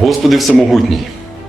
Господи Всемогутній,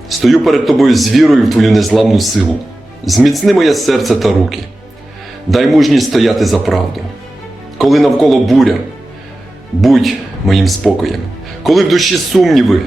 стою перед Тобою з вірою в Твою незламну силу. Зміцни моє серце та руки. Дай мужність стояти за правду. Коли навколо буря, будь моїм спокоєм. Коли в душі сумніви,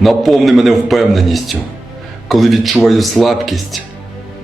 наповни мене впевненістю. Коли відчуваю слабкість,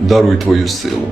даруй Твою силу.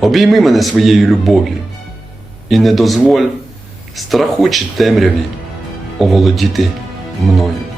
Обійми мене своєю любов'ю і не дозволь страху чи темряві оволодіти мною.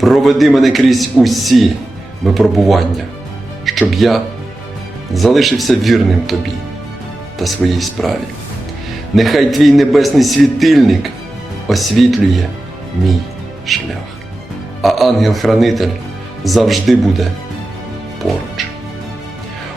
Проведи мене крізь усі випробування, щоб я залишився вірним тобі та своїй справі. Нехай твій небесний світильник освітлює мій шлях, а ангел-хранитель завжди буде поруч.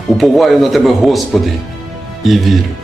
Уповаю на тебе, Господи, і вірю,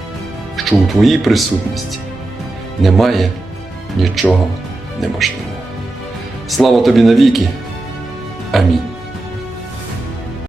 що у Твоїй присутності немає нічого неможливого. Слава тобі навіки. Амінь.